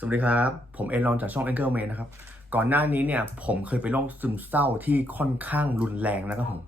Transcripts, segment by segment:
สวัสดีครับ ผมเอลอนจากช่อง a n g e m a n นะครับ ก่อนหน้านี้เนี่ยผมเคยเป็นโรคซึมเศร้าที่ค่อนข้างรุนแรงนะครับผม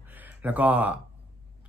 แล้วก็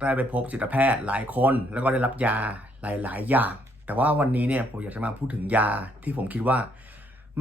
ได้ไปพบจิตแพทย์หลายคน แล้วก็ได้รับยาหลาย ๆ อย่าง แต่ว่าวันนี้เนี่ยผมอยากจะมาพูดถึงยาที่ผมคิดว่า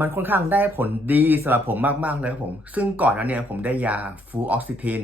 มันค่อนข้างได้ผลดีสำหรับผมมาก ๆ เลยครับผม ซึ่งก่อนหนั้นเนี่ยผมได้ยาฟูออกซิทิน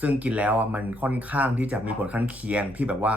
ซึ่งกินแล้วอะมันค่อนข้างที่จะมีผลข้างเคียงที่แบบว่า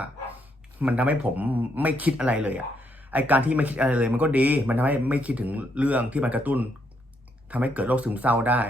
มันทำให้ผมไม่คิดอะไรเลยอะ ไอการที่ไม่คิดอะไรเลย มันก็ดี มันทำให้ไม่คิดถึงเรื่องที่มันกระตุ้นทำให้เกิดโรคซึมเศร้าได้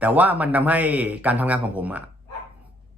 แต่ว่ามันทำให้การทำงานของผมอะ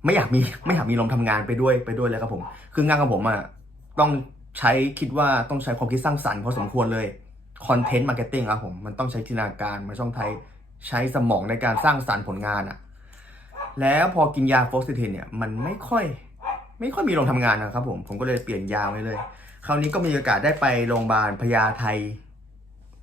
ไม่อยากมีไม่อยากมีลมทำงานไปด้วยไปด้วยเลยครับผม คืองานของผมอะต้องใช้คิดว่าต้องใช้ความคิดสร้างสรรค์พอสมควรเลยคอนเทนต์มาร์เก็ตติ้งครับผมมันต้องใช้จินตนาการมันต้องใช้ใช้สมองในการสร้างสรรค์ผลงานอะแล้วพอกินยาโฟซิเทนเนี่ยมันไม่ค่อย ไม่ค่อยมีลมทำงานนะครับผมผมก็เลยเปลี่ยนยาไว้เลย คราวนี้ก็มีโอกาสได้ไปโรงพยาบาลพญาไท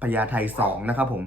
พญาไทสองนะครับผม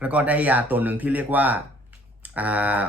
แล้วก็ได้ยาตัวหนึ่งที่เรียกว่าอ่า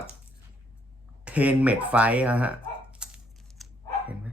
เทนเมดไฟนะฮะเห็นไหม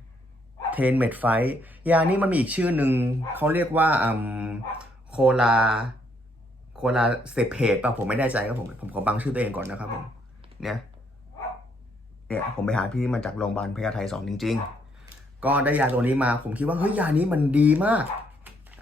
เทนเมดไฟยานี้มันมีอีกชื่อหนึ่งเขาเรียกว่าอืมโคลาโคลาเซเพตป่ะผมไม่แน่ใจครับผม ผมขอบังชื่อตัวเองก่อนนะครับผมเนี่ยเนี่ยผมไปหาพี่มาจากโรงพยาบาลพญาไทสองจริง ๆ ก็ได้ยาตัวนี้มาผมคิดว่าเฮ้ยยานี้มันดีมาก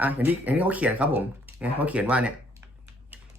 อะอย่างที่อย่างที่เขาเขียนครับผมเนี่ยเขาเขียนว่าเนี่ย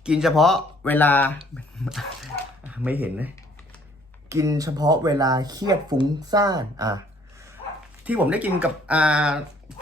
กินเฉพาะเวลาไม่เห็นนะกินเฉพาะเวลาเครียดฟุ้งซ่านอะที่ผมได้กินกับอ่า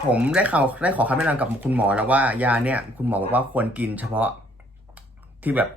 ผมได้ข่าวได้ขอคำแนะนำกับคุณหมอแล้วว่ายาเนี่ยคุณหมอบอกว่าควรกินเฉพาะที่แบบ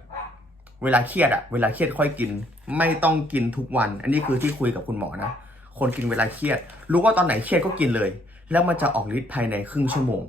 เวลาเครียดอะเวลาเครียดค่อยกิน ไม่ต้องกินทุกวัน อันนี้คือที่คุยกับคุณหมอนะ คนกินเวลาเครียด รู้ว่าตอนไหนเครียดก็กินเลย แล้วมันจะออกฤทธิ์ภายในครึ่งชั่วโมง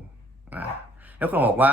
อ่าแล้วคุณบอกว่า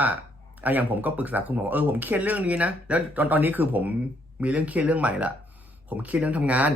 อะอย่างผมก็ปรึกษาคุณหมอว่าเออผมเครียดเรื่องนี้นะแล้วตอนตอนนี้คือผมมีเรื่องเครียดเรื่องใหม่ละผมเครียดเรื่องทำงาน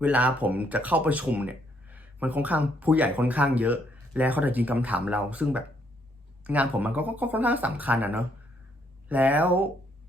เวลาผมจะเข้าประชุมเนี่ย มันค่อนข้างผู้ใหญ่ค่อนข้างเยอะ แล้วเขาจะยิงคำถามเรา ซึ่งแบบ งานผมมันก็ก็ค่อนข้างสำคัญอะเนาะแล้ว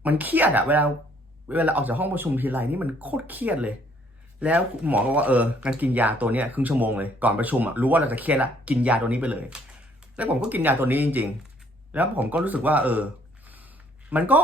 มันเครียดอะเวลาเวลาออกจากห้องประชุมทีไรนี่มันโคตรเครียดเลย แล้วหมอบอกว่าเอองั้นกินยาตัวนี้ครึ่งชั่วโมงเลยก่อนประชุมอะรู้ว่าเราจะเครียดละกินยาตัวนี้ไปเลย แล้วผมก็กินยาตัวนี้จริง ๆ แล้วผมก็รู้สึกว่า เออ มันก็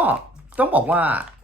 ต้องบอกว่า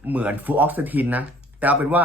เหมือนฟูออกซิทินนะแต่เอาเป็นว่า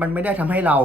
มันไม่ได้ทำให้เรา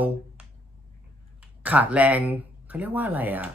ขาดแรงเขาเรียกว่าอะไรอะ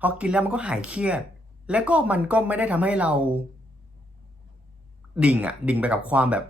พอกินแล้วมันก็หายเครียด แล้วก็มันก็ไม่ได้ทำให้เรา ดิ่งอะ ดิ่งไปกับความแบบ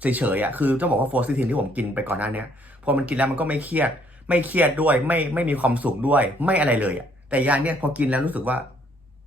เฉยๆอะคือต้องบอกว่าโฟซิทินที่ผมกินไปก่อนหน้านี้พอมันกินแล้วมันก็ไม่เครียด ไม่เครียดด้วย ไม่ไม่มีความสุขด้วย ไม่อะไรเลยอะแต่ยาเนี่ยพอกินแล้วรู้สึกว่า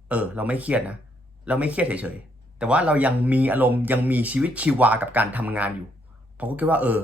เออ เราไม่เครียดนะเราไม่เครียดเฉยๆแต่ว่าเรายังมีอารมณ์ยังมีชีวิตชีวากับการทำงานอยู่ผมก็คิดว่า เออ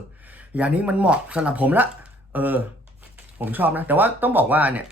ยานี้มันเหมาะสำหรับผมละเออ ผมชอบนะ แต่ว่าต้องบอกว่าเนี่ย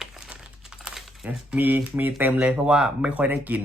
เนี่ยมีมีเต็มเลยเพราะว่าไม่ค่อยได้กิน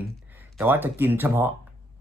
แต่ว่าจะกินเฉพาะ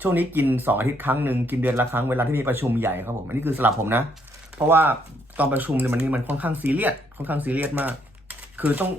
ช่วงนี้กินสองอาทิตย์ครั้งหนึ่งกินเดือนละครั้งเวลาที่มีประชุมใหญ่ครับผมอันนี้คือสำหรับผมนะ เพราะว่าตอนประชุมเนี่ยมันนี่มันค่อนข้างซีเรียสค่อนข้างซีเรียสมาก คือต้อง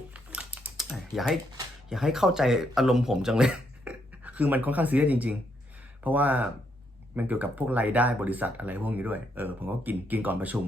อยอย่าให้ อย่าให้เข้าใจอารมณ์ผมจังเลย คือมันค่อนข้างซีเรียสจริง ๆ เพราะว่ามันเกี่ยวกับพวกรายได้บริษัทอะไรพวกนี้ด้วยเออผมก็กินกินก่อนประชุม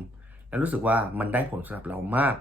แล้วรู้สึกว่ามันได้ผลสำหรับเรามาก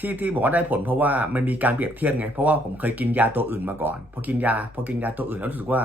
ที่ที่บอกว่าได้ผลเพราะว่ามันมีการเปรียบเทียบไงเพราะว่าผมเคยกินยาตัวอื่นมาก่อน พอกินยา พอกินยาตัวอื่นแล้วรู้สึกว่า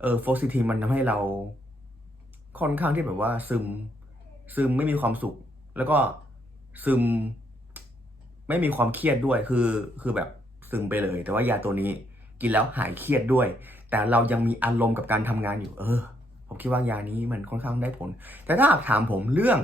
เออโฟซิทีมันทำให้เราค่อนข้างที่แบบว่าซึม ซึมไม่มีความสุข แล้วก็ซึม ไม่มีความเครียดด้วยคือคือแบบซึมไปเลย แต่ว่ายาตัวนี้กินแล้วหายเครียดด้วย แต่เรายังมีอารมณ์กับการทำงานอยู่ เออ ผมคิดว่ายานี้มันค่อนข้างได้ผล แต่ถ้าหากถามผมเรื่อง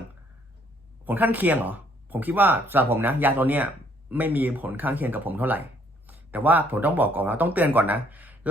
ผลข้างเคียงเหรอผมคิดว่าสำหรับผมนะ ยาตัวเนี้ยไม่มีผลข้างเคียงกับผมเท่าไหร่ แต่ว่าผมต้องบอกก่อนนะต้องเตือนก่อนนะ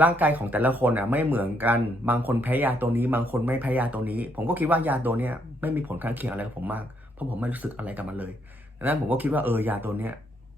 ร่างกายของแต่ละคนอะไม่เหมือนกัน บางคนแพ้ยาตัวนี้ บางคนไม่แพ้ยาตัวนี้ ผมก็คิดว่ายาตัวเนี้ยไม่มีผลข้างเคียงอะไรกับผมมาก เพราะผมไม่รู้สึกอะไรกับมันเลยดังนั้นผมก็คิดว่าเออยาตัวเนี้ย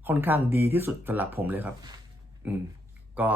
ค่อนข้างดีที่สุดสำหรับผมเลยครับ อืม ก็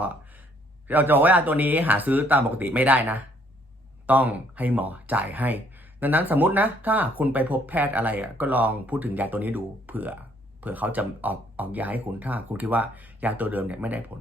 เราจะว่ายาตัวนี้หาซื้อตามปกติไม่ได้นะ ต้องให้หมอจ่ายให้ ดังนั้นสมมตินะ ถ้าคุณไปพบแพทย์อะไรอะก็ลองพูดถึงยาตัวนี้ดูเผื่อ เผื่อเขาจะออกออกยาให้คุณถ้าคุณคิดว่ายาตัวเดิมเนี่ยไม่ได้ผล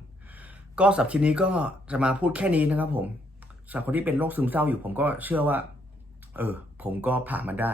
ก็สับคลิปนี้ก็จะมาพูดแค่นี้นะครับ ผมสำหรับคนที่เป็นโรคซึมเศร้าอยู่ ผมก็เชื่อว่า เออ ผมก็ผ่านมาได้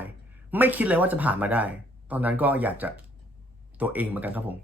ไม่คิดเลยว่าจะผ่านมาได้ ตอนนั้นก็อยากจะตัวเองเหมือนกันครับผม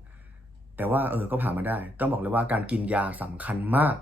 แต่ว่าเออก็ผ่านมาได้ ต้องบอกเลยว่าการกินยาสำคัญมาก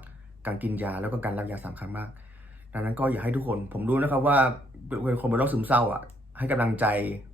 การกินยาแล้วก็การรับยาสำคัญมาก ดังนั้นก็อยากให้ทุกคน ผมรู้นะครับว่าเป็นคนเป็นโรคซึมเศร้าอะให้กำลังใจ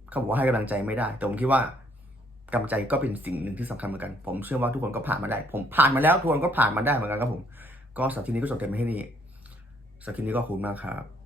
เขาบอกว่าให้กำลังใจไม่ได้ แต่ผมคิดว่า กำลังใจก็เป็นสิ่งหนึ่งที่สำคัญเหมือนกัน ผมเชื่อว่าทุกคนก็ผ่านมาได้ ผมผ่านมาแล้วทุกคนก็ผ่านมาได้เหมือนกันครับผม ก็สำหรับทีนี้ก็จบเต็มไปที่นี่สำหรับทีนี้ก็ขอบคุณมากครับ